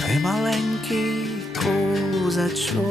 Спи маленький козачок,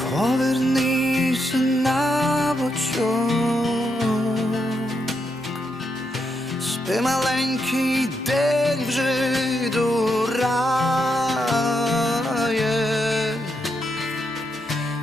повернися на бочок, спи маленький день вже дурає,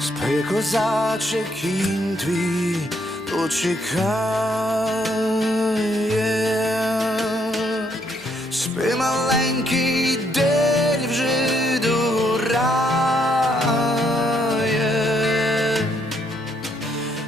спи козаче кінь твій почекає. Спи маленький день вже дурає.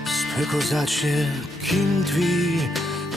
Спи козаче кінь твій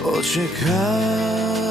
почекає.